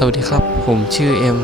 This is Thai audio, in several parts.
สวัสดีครับ ผมชื่อเอ็ม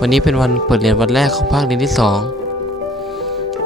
วันนี้เป็นวันเปิดเรียนวันแรกของภาคเรียนที่สอง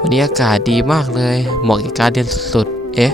วันนี้อากาศดีมากเลย เหมาะกับการเรียนสุดๆ เอ๊ะ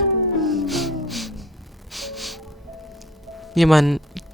นี่มัน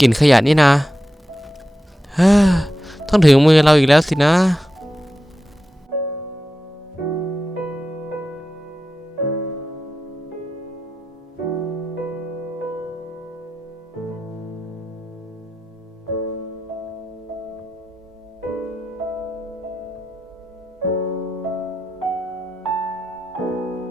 กลิ่นขยะนี่นะฮต้องถึงมือเราอีกแล้วสินะ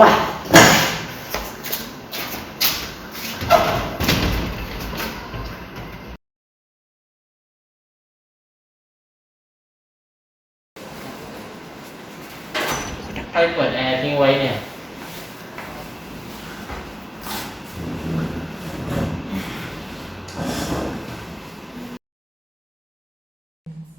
วดท้องว่ะใครเปิดแอร์ทิ้งไว้เนี่ย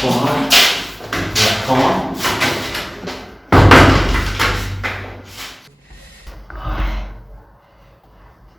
ท้องปวดท้องเฮ้ย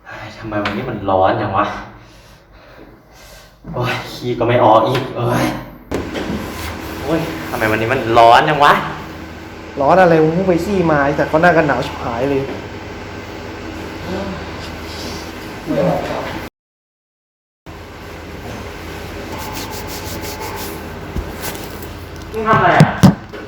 เฮ้ยทำไมวันนี้มันร้อนจัง วะโอ้ยขี้ก็ไม่ออกอีกเอ้ยโอ้ยทำไมวันนี้มันร้อนจังวะ ร้อนอะไรมึงเพิ่งไปซี่มาแต่เขาหน้ากันหนาวชิบหายเลย มึงทำอะไรอะ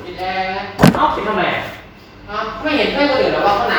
ปิดแอร์นะเอ้าปิดทำไมอะ อ้าวไม่เห็นเพื่อนคนอื่นหรอว่าเขาหนาว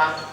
กันอยู่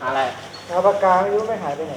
ปังอะไรเอาปากกาไม่รู้ไม่หายไปไหน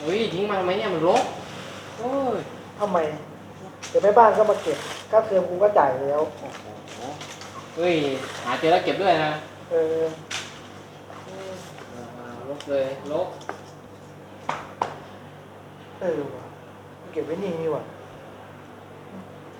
เฮ้ยทิ้งมาทำไมเนี่ยมันรกโอ้ยทำไม เดี๋ยวแม่บ้านก็มาเก็บค่าเทอมกูก็จ่ายแล้วเฮ้ยหาเจอแล้วเก็บด้วยนะเอออ่าลกเลยลกเออว่ะกูเก็บไว้นี่นี่ว่ะ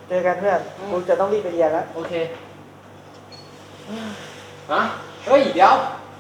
เจอกันเพื่อนกูจะต้องรีบไปเรียนแล้ว โอเค ฮะเฮ้ย เดี๋ยว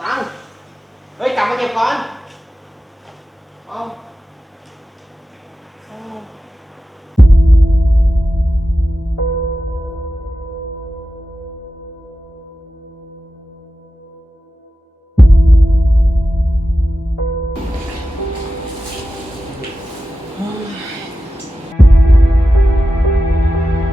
ตังเฮ้ย กลับมาเก็บก่อน เอา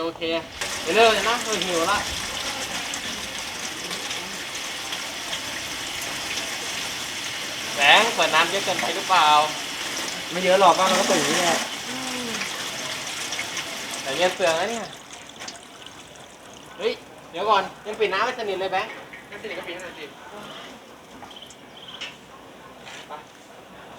โอเคโอเคเดี๋ยวเลิกเลยนะเราหิวละแสงเปิดน้ำเยอะเกินไปหรือเปล่า ไม่เยอะหรอกบ้านเราก็เปิดอย่างนี้แหละแต่เงียบเสืองแล้วเนี่ย เฮ้ย เดี๋ยวก่อนยังปิดน้ำไม่สนิทเลยแบงค์ไม่สนิทก็ปิดให้หน่อยสิ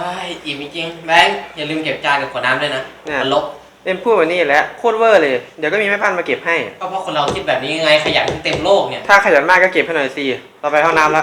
อ้ยอิ่มจริงๆแบงค์อย่าลืมเก็บจานกับขวดน้ำด้วยนะเนี่ย มันลบเอ็มพูดแบบนี้แหล้วโคตรเวอร์เลย เดี๋ยวก็มีแม่บ้านมาเก็บให้ ก็เพราะคนเราคิดแบบนี้ไงขยะมันเต็มโลกเนี่ยถ้าขยันมากก็เก็บให้หน่อยสิต่อไปห้องน้ำละ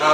เอา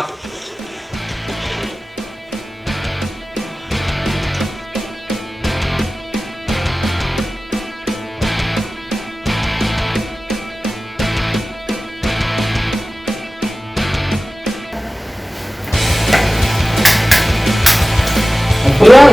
เพื่อน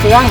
เพื่อน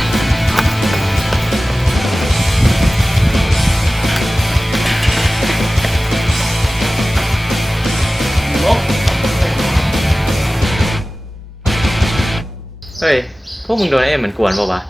เฮ้ย พวกมึงโดนไอ้เอ็มเหมือนกวนป่าวะ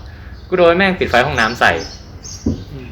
กูโดนแม่งปิดไฟห้องน้ำใส่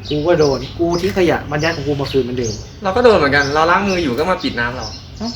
กูก็โดน กูทิ้งขยะมันยัดของกูมาคืนเหมันเดิมเราก็โดนเหมือนกัน เราล้างมืออยู่ก็มาปิดน้ำเราเอ้า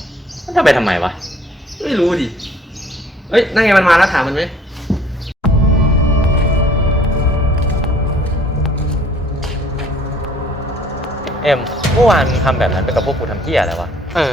มันจะไปทำไมวะ ไม่รู้ดิเฮ้ย นั่นไงมันมาแล้วถามมันไหม เอ็มเมื่อวานมึงทำแบบนั้นไปกับพวกกูทำเที่ยอะไรวะ เออ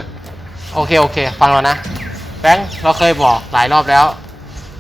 โอเค โอเค ฟังเรานะ แบงค์เราเคยบอกหลายรอบแล้ว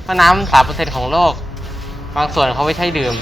ว่าน้ำสามเปอร์เซ็นของโลก บางส่วนเขาไม่ใช่ดื่ม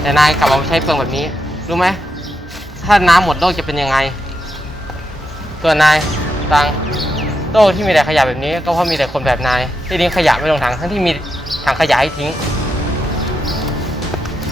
แต่นายกลับมาใช้เปลืองแบบนี้ รู้ไหม ถ้าน้ำหมดโลกจะเป็นยังไงส่วนนายตังโลกที่มีแต่ขยะแบบนี้ ก็เพราะมีแต่คนแบบนายที่ทิ้งขยะไม่ลงถังทั้งที่มีถังขยะให้ทิ้ง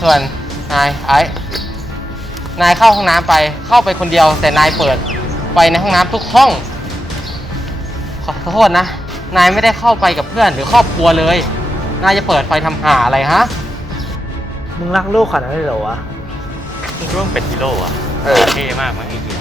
ส่วนนายไอ้นายเข้าห้องน้ำไปเข้าไปคนเดียว แต่นายเปิดไฟในห้องน้ำทุกห้อง ขอโทษนะ นายไม่ได้เข้าไปกับเพื่อนหรือครอบครัวเลย นายจะเปิดไฟทำหาอะไรฮะ มึงรักโลกขนาดนั้นเลยเหรอวะ มึงคิดว่ามึงเป็นฮีโร่อะเออ เท่มากมั้งไอ้เหี้ย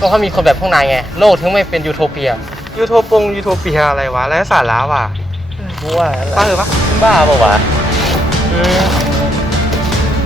ก็เขามีคนแบบพวกนายไง โลกถึงไม่เป็นยูโทเปียยูโทปงยูโทเปียอะไรวะไร้สาระว่ะกูว่าอะไรป้าเออปะมึงบ้าเปล่าวะ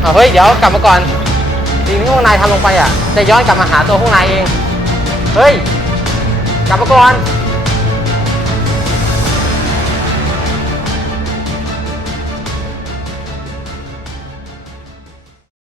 เอาเฮ้ยเดี๋ยวกลับมาก่อนสิ่งที่พวกนายทำลงไปอะ จะย้อนกลับมาหาตัวพวกนายเอง เฮ้ย กลับมาก่อน